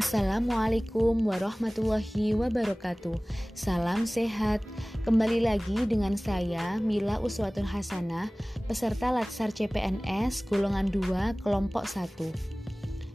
Assalamualaikum warahmatullahi wabarakatuh. Salam sehat. Kembali lagi dengan saya Mila Uswatun Hasanah Peserta Latsar CPNS Golongan 2 Kelompok 1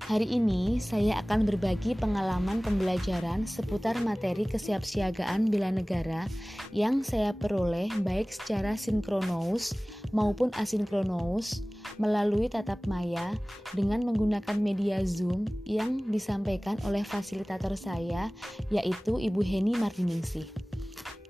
Hari ini saya akan berbagi pengalaman pembelajaran seputar materi kesiapsiagaan bela negara yang saya peroleh baik secara sinkronous maupun asinkronous melalui tatap maya dengan menggunakan media Zoom yang disampaikan oleh fasilitator saya yaitu Ibu Heni Mardiningsih.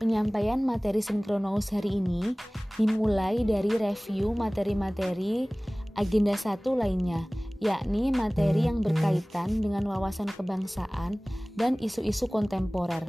Penyampaian materi sinkronous hari ini dimulai dari review materi-materi agenda satu lainnya, yakni materi yang berkaitan dengan wawasan kebangsaan dan isu-isu kontemporer.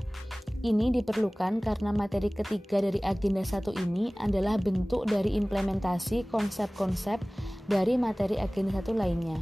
Ini diperlukan karena materi ketiga dari agenda satu ini adalah bentuk dari implementasi konsep-konsep dari materi agenda satu lainnya.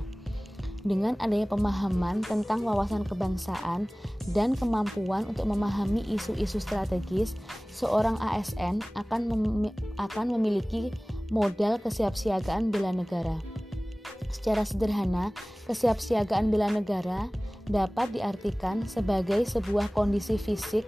Dengan adanya pemahaman tentang wawasan kebangsaan dan kemampuan untuk memahami isu-isu strategis, seorang ASN akan, mem akan memiliki modal kesiapsiagaan bela negara. Secara sederhana, kesiapsiagaan bela negara dapat diartikan sebagai sebuah kondisi fisik,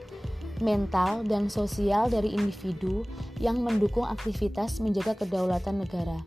mental, dan sosial dari individu yang mendukung aktivitas menjaga kedaulatan negara.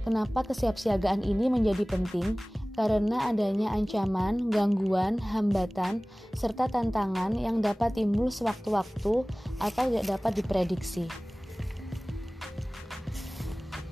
Kenapa kesiapsiagaan ini menjadi penting? Karena adanya ancaman, gangguan, hambatan, serta tantangan yang dapat timbul sewaktu-waktu atau tidak dapat diprediksi.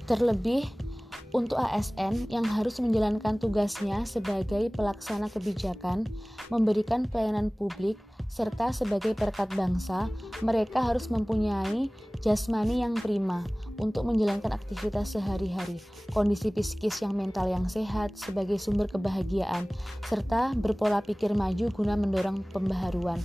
Terlebih, untuk ASN yang harus menjalankan tugasnya sebagai pelaksana kebijakan, memberikan pelayanan publik, serta sebagai perekat bangsa, mereka harus mempunyai jasmani yang prima untuk menjalankan aktivitas sehari-hari, kondisi psikis yang mental yang sehat sebagai sumber kebahagiaan, serta berpola pikir maju guna mendorong pembaharuan.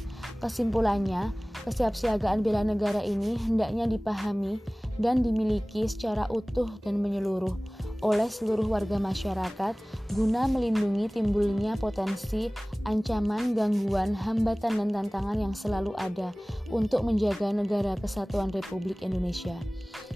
Kesimpulannya, kesiapsiagaan bela negara ini hendaknya dipahami dan dimiliki secara utuh dan menyeluruh oleh seluruh warga masyarakat guna melindungi timbulnya potensi, ancaman, gangguan, hambatan, dan tantangan yang selalu ada untuk menjaga negara kesatuan Republik Indonesia.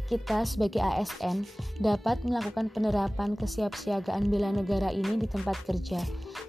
Kita sebagai ASN dapat melakukan penerapan kesiapsiagaan bela negara ini di tempat kerja,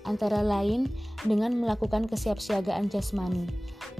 antara lain dengan melakukan kesiapsiagaan jasmani.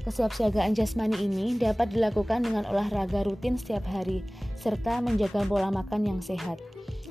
Kesiapsiagaan jasmani ini dapat dilakukan dengan olahraga rutin setiap hari, serta menjaga pola makan yang sehat.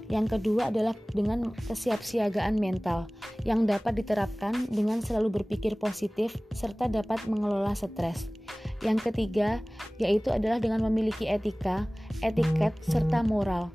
Yang kedua adalah dengan kesiapsiagaan mental yang dapat diterapkan dengan selalu berpikir positif serta dapat mengelola stres. Yang ketiga yaitu adalah dengan memiliki etika, etiket serta moral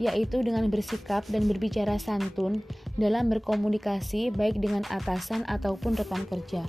yaitu dengan bersikap dan berbicara santun dalam berkomunikasi baik dengan atasan ataupun rekan kerja.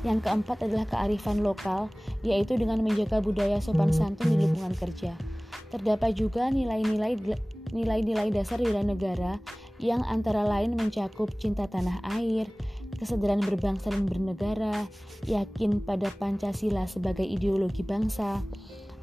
Yang keempat adalah kearifan lokal, yaitu dengan menjaga budaya sopan santun di lingkungan kerja. Terdapat juga nilai-nilai nilai-nilai dasar bela negara yang antara lain mencakup cinta tanah air, kesadaran berbangsa dan bernegara, yakin pada Pancasila sebagai ideologi bangsa,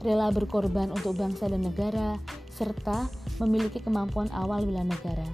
rela berkorban untuk bangsa dan negara, serta memiliki kemampuan awal bela negara.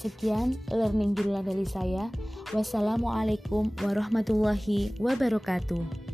Sekian learning jurnal dari saya. Wassalamualaikum warahmatullahi wabarakatuh.